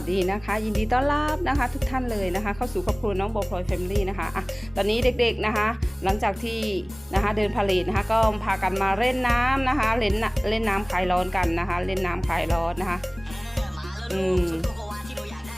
วัสดีนะคะ ยินดีต้อนรับนะคะ ทุกท่านเลยนะคะ เข้าสู่ครอบครัวน้องโบพลอยแฟมิลี่นะคะอะตอนนี้เด็กๆนะคะ หลังจากที่นะคะเดินพาเลทนะคะ ก็พากันมาเล่นน้ำนะคะ เล่นน้ำเล่นน้ำคลายร้อนกันนะคะ เล่นน้ำคลายร้อนนะคะอืม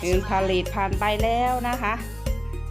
เดินพาเลทผ่านไปแล้วนะคะ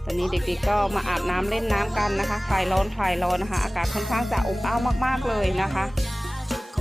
ตอนนี้เด็กๆก็มาอาบน้ำเล่นน้ำกันนะคะคลายร้อนคลายร้อนนะคะ อากาศค่อนข้างจะอบอ้าวมากๆเลยนะคะ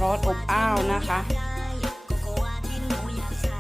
ร้อนอบอ้าวนะคะ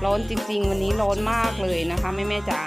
ร้อนจริง ๆ วันนี้ร้อนมากเลยนะคะแม่แม่จ๋า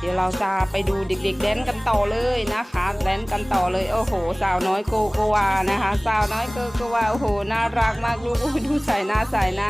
เดี๋ยวเราจะไปดูเด็ก ๆ แดนกันต่อเลยนะคะ แดนกันต่อเลยโอ้โห สาวน้อยโกโกวานะคะสาวน้อยโกโกวาโอ้โหน่ารักมากลูกดูใส่หน้าใส่หน้า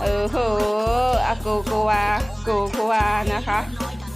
เออโหอะโกโกวาโกโกวานะคะ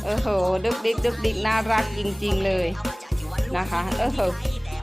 เออโหดึกดิกดึกดิกน่ารักจริง ๆเลยนะคะเออโห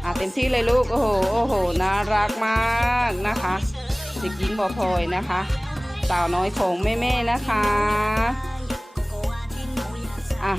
อะเต็มที่เลยลูกโอ้โหโอ้โหน่ารักมากนะคะเด็กหญิงบอพลอยนะคะ สาวน้อยของแม่ๆนะคะอะ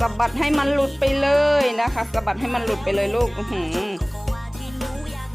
สะบัดให้มันหลุดไปเลยนะคะสะบัดให้มันหลุดไปเลยลูกหื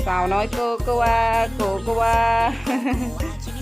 สาวน้อยโกโกวาโกโกวา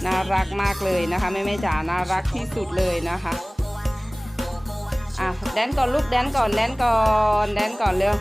น่ารักมากเลยนะคะแม่ๆจ๋าน่ารักที่สุดเลยนะคะอะแดนก่อนลูกแดนก่อนแดนก่อนแดนก่อนเร็ว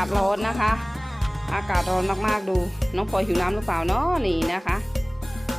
ากาศร้อนนะคะ อากาศร้อนมากๆดู น้องพลอยหิวน้ำหรือเปล่าเนาะนี่นะคะ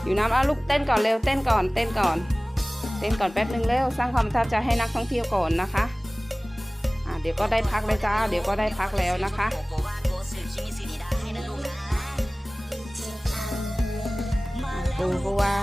หิวน้ำเอะลูกเต้นก่อนเร็วเต้นก่อนเต้นก่อน เต้นก่อนแป๊บนึงเร็วสร้างความประทับใจให้นักท่องเที่ยวก่อนนะคะอะเดี๋ยวก็ได้พักเลยจ้าเดี๋ยวก็ได้พักแล้วนะคะกูกูวา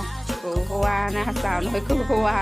กูกูวานะสาวน้อยกูกูวา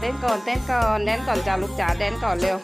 เต้นก่อนเต้นก่อนแดนก่อนจ้าลูกจ๋าแดนก่อนเร็ว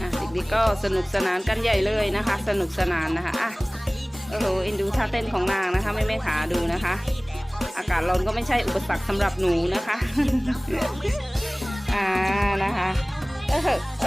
อะเด็กๆก็สนุกสนานกันใหญ่เลยนะคะ สนุกสนานนะคะอะโอ้โหเอ็นดูท่าเต้นของนางนะคะไม่ไม่ขาดูนะคะ อากาศร้อนก็ไม่ใช่อุปสรรคสำหรับหนูนะคะอ่านะคะเออเหอะเอ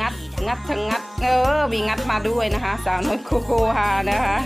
งัดงัดทั้งงัด เออมีงัดมาด้วยนะคะ สาวน้อยโกโก้ฮานะคะ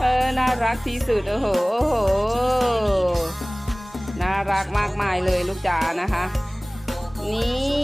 เออน่ารักที่สุดโอ้โหโอ้โหน่ารักมากมายเลยลูกจ๋านะคะ นี่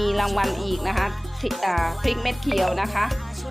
มีรางวัลอีกนะคะพริกเม็ดเขียวนะคะ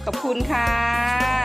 ขอบคุณค่ะ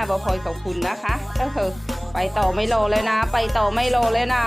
บอพลอยขอบคุณนะคะเออไปต่อไม่โลเลยนะ ไปต่อไม่โลเลยนะ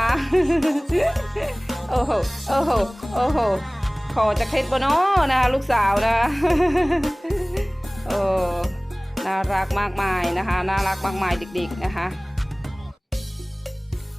โอ้โห โอ้โห โอ้โห ขอจะเคล็ดบนอนะคะลูกสาวนะโอ้น่ารักมากมายนะคะน่ารักมากมายเด็กๆนะคะ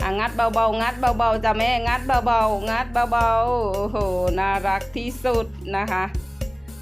อะงัดเบาๆงัดเบาๆจ้ะแม่งัดเบาๆงัดเบาๆโอ้โหน่ารักที่สุดนะคะ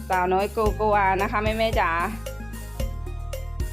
สาวน้อยโกโกวานะคะแม่แม่ๆจ๋า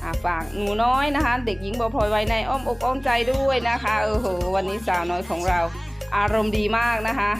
อะฝากหนูน้อยนะคะ เด็กหญิงบอพลอยไว้ในอ้อมอกอ้อมใจด้วยนะคะเออโหวันนี้สาวน้อยของเราอารมณ์ดีมากนะคะ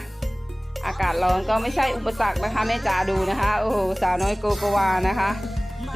อากาศร้อนก็ไม่ใช่อุปสรรคนะคะแม่จ๋าดูนะคะ โอ้โหสาวน้อยโกโกวานะคะ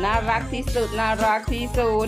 น่ารักที่สุดน่ารักที่สุด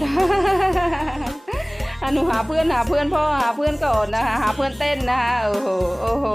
อะหนูหาเพื่อนหาเพื่อนพ่อหาเพื่อนก่อนนะคะ หาเพื่อนเต้นนะคะโอ้โหโอ้โห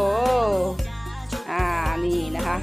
อ่านี่นะคะ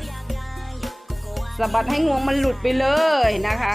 สะบัดให้งวงมันหลุดไปเลยนะคะ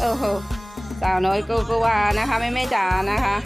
โอ้โหสาวน้อยโกโกวานะคะแม่แม่จ๋านะคะ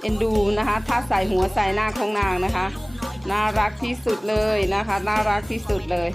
เอ็นดูนะคะถ้าใส่หัวใส่หน้าของนางนะคะ น่ารักที่สุดเลยนะคะ น่ารักที่สุดเลย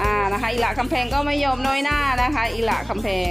อ่านะคะอีหละคำแพงก็ไม่ยอมน้อยหน้านะคะอีหละคำแพง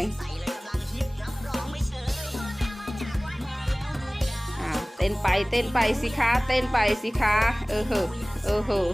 อ่าเต้นไปเต้นไปสิคะเต้นไปสิคะเออเหอเออเหอ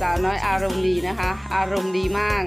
สาวน้อยอารมณ์ดีนะคะ อารมณ์ดีมาก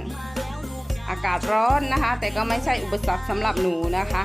อากาศร้อนนะคะ แต่ก็ไม่ใช่อุปสรรคสำหรับหนูนะคะ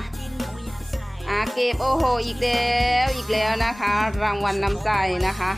อาเก็บโอ้โหอีกแล้วอีกแล้วนะคะ รางวัลนน้ำใจนะคะ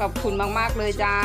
ขอบคุณมาก ๆ เลยจ้า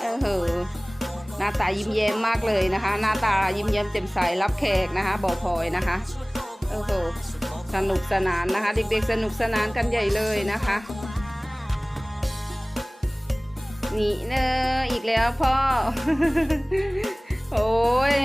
เออเหอหน้าตายิ้มแย้มมากเลยนะคะ หน้าตายิ้มแย้มแจ่มใสรับแขกนะคะบอพลอยนะคะโอ้โหสนุกสนานนะคะ เด็กๆ สนุกสนานกันใหญ่เลยนะคะนี่เนออีกแล้วพ่อ โอ้ย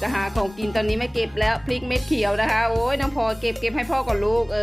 จะหาของกินตอนนี้ไม่เก็บแล้วพริกเม็ดเขียวนะคะ โอ้ยน้องพอยเก็บเก็บให้พ่อก่อนลูก เอ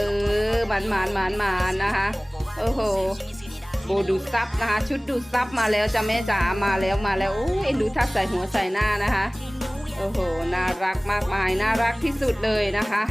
อหมานหมานหมานหมานนะคะ โอ้โหโบดูซับนะคะ ชุดดูซับมาแล้วจ้ะแม่จ๋ามาแล้วมาแล้วโอ้ยเอ็นดูท่าใส่หัวใส่หน้านะคะ โอ้โหน่ารักมากมายน่ารักที่สุดเลยนะคะ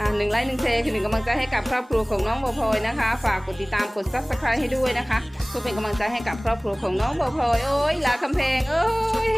อ่าหนึ่งไลค์หนึ่งเทคือหนึ่งกำลังใจให้กับครอบครัวของน้องโบพลอยนะคะ ฝากกดติดตามกด subscribe ให้ด้วยนะคะเพื่อเป็นกำลังใจให้กับครอบครัวของน้องโบพลอยโอ้ยลาคำเพลงโอ้ย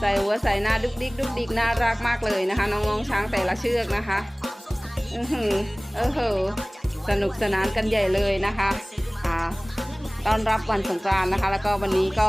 ใส่หัวใส่หน้าดุกดิกดุกดิกน่ารักมากเลยนะคะ น้องๆช้างแต่ละเชือกนะคะ อือหือเออเหอสนุกสนานกันใหญ่เลยนะคะอ่าต้อนรับวันสงกรานต์นะคะ แล้วก็วันนี้ก็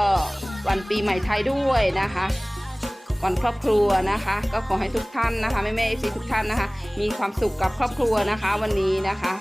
วันปีใหม่ไทยด้วยนะคะ วันครอบครัวนะคะ ก็ขอให้ทุกท่านนะคะแม่แม่เอฟซีทุกท่านนะคะ มีความสุขกับครอบครัวนะคะ วันนี้นะคะ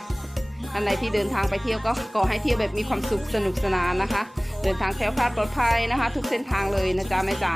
ท่านใดที่เดินทางไปเที่ยวก็ขอให้เที่ยวแบบมีความสุขสนุกสนานนะคะ เดินทางแคล้วคลาดปลอดภัยนะคะ ทุกเส้นทางเลยนะจ๊ะแม่จ๋า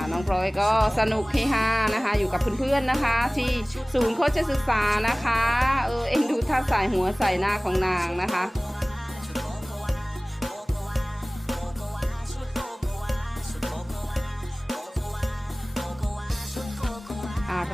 อ่าน้องพลอยก็สนุกเฮฮานะคะ อยู่กับเพื่อนๆนะคะ ที่ศูนย์โคชศึกษานะคะเออเอ็นดูท่าใส่หัวใส่หน้าของนางนะคะ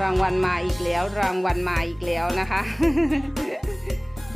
รางวัลมาอีกแล้ว รางวัลมาอีกแล้วนะคะ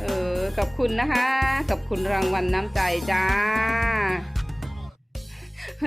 เออขอบคุณนะคะขอบคุณรางวัลน้ำใจจ้า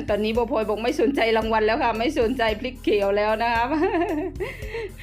ตอนนี้โบโพยบอกไม่สนใจรางวัลแล้วค่ะ ไม่สนใจพริกเขียวแล้วนะคะ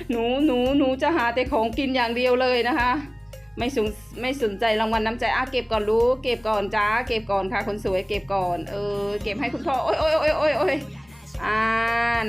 หนูหนูหนูจะหาแต่ของกินอย่างเดียวเลยนะคะ ไม่สนไม่สนใจรางวัลน้ำใจอะเก็บก่อนรู้เก็บก่อนจ้าเก็บก่อนค่ะคนสวยเก็บก่อนเออเก็บให้คุณพ่อโอ้ยโอ้ยโอ้ยโอ้ยโอ้ยอ่า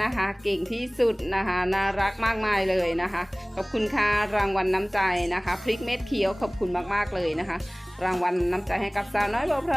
นะคะเก่งที่สุดนะคะน่ารักมากมายเลยนะคะ ขอบคุณค่ะรางวัลน้ำใจนะคะพริกเม็ดเขียวขอบคุณมากๆเลยนะคะ รางวัลน้ำใจให้กับสาวน้อยโบเพล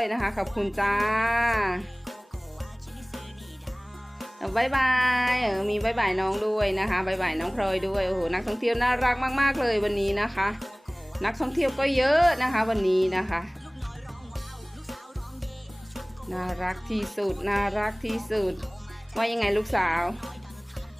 ยนะคะ ขอบคุณจ้า บายบายเออมีบายบายน้องด้วยนะคะบายบายน้องพลอยด้วยโอ้โหนักท่องเที่ยวน่ารักมาก ๆ เลยวันนี้นะคะ นักท่องเที่ยวก็เยอะนะคะวันนี้นะคะน่ารักที่สุดน่ารักที่สุด ว่ายังไงลูกสาว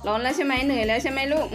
ร้อนแล้วใช่ไหมเหนื่อยแล้วใช่ไหมลูก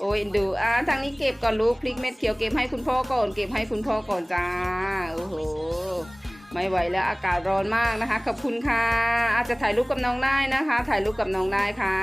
โอ้ยดูอะทางนี้เก็บก่อนลูกพริกเม็ดเขียวเก็บให้คุณพ่อก่อนเก็บให้คุณพ่อก่อนจ้าโอ้โห ไม่ไหวแล้วอากาศร้อนมากนะคะ ขอบคุณค่ะ อาจจะถ่ายรูปกับน้องได้นะคะ ถ่ายรูปกับน้องได้ค่ะ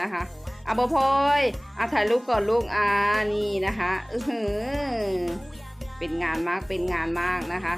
นะคะอาบพอยอาถ่ายรูปก่อนลูกอานี่นะคะอืออเป็นงานมากเป็นงานมากนะคะ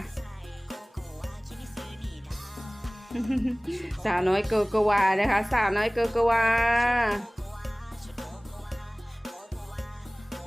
สาวน้อยเกอร์กวานะคะ สาวน้อยเกอร์กวา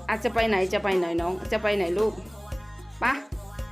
อาจจะไปไหนจะไปไหนน้อง จะไปไหนลูกปะ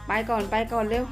ไปก่อนไปก่อนเร็ว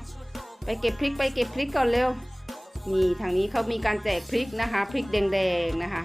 ไปเก็บพริกไปเก็บพริกก่อนเร็วนี่ทางนี้เขามีการแจกพริกนะคะ พริกแดงๆนะคะ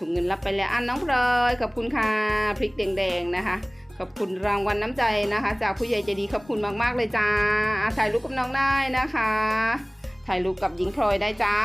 ถุงเงินรับไปแล้วอันน้องพลอยขอบคุณค่ะพริกแดงๆนะคะขอบคุณรางวัลน้ำใจนะคะ จากผู้ใหญ่ใจดีขอบคุณมากๆเลยจ้าอะถ่ายรูปกับน้องได้นะคะ ถ่ายรูปกับหญิงพลอยได้จ้า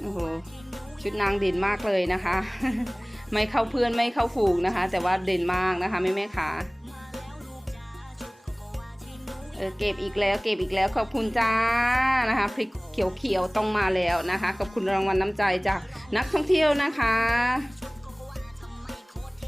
โอ้โหชุดนางเด่นมากเลยนะคะ ไม่เข้าเพื่อนไม่เข้าฝูงนะคะ แต่ว่าเด่นมากนะคะแม่แม่ขาเออเก็บอีกแล้วเก็บอีกแล้วขอบคุณจ้านะคะพริกเขียวๆต้องมาแล้วนะคะขอบคุณรางวัลน้ำใจจากนักท่องเที่ยวนะคะ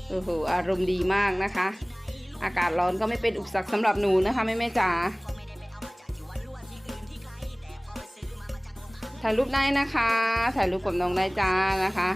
โอ้โหอารมณ์ดีมากนะคะ อากาศร้อนก็ไม่เป็นอุปสรรคสำหรับหนูนะคะแม่แม่จ๋าถ่ายรูปได้นะคะ ถ่ายรูปกับน้องได้จ้านะคะ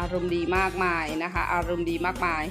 อารมณ์ดีมากมายนะคะ อารมณ์ดีมากมาย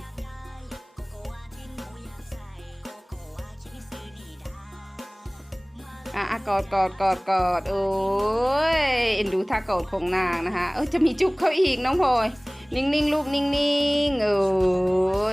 อะกอดกอดกอดกอดโอ้ยเอ็นดูท่ากอดของนางนะคะ เออจะมีจุ๊บเขาอีกน้องพลอยนิ่งๆลูกนิ่งๆเอ้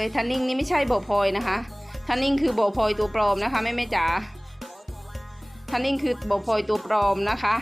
ยถ้านิ่งนี่ไม่ใช่โบพลอยนะคะถ้านิ่งคือโบพลอยตัวปลอมนะคะแม่แม่จ๋าถ้านิ่งคือโบพลอยตัวปลอมนะคะ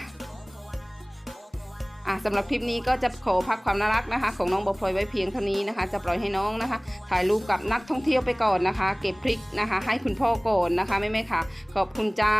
อะสำหรับคลิปนี้ก็จะขอพักความน่ารักนะคะ ของน้องบอพลอยไว้เพียงเท่านี้นะคะ จะปล่อยให้น้องนะคะ ถ่ายรูปกับนักท่องเที่ยวไปก่อนนะคะ เก็บพริกนะคะ ให้คุณพ่อก่อนนะคะแม่แม่ค่ะ ขอบคุณจ้า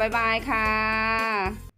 บ๊ายบายค่ะ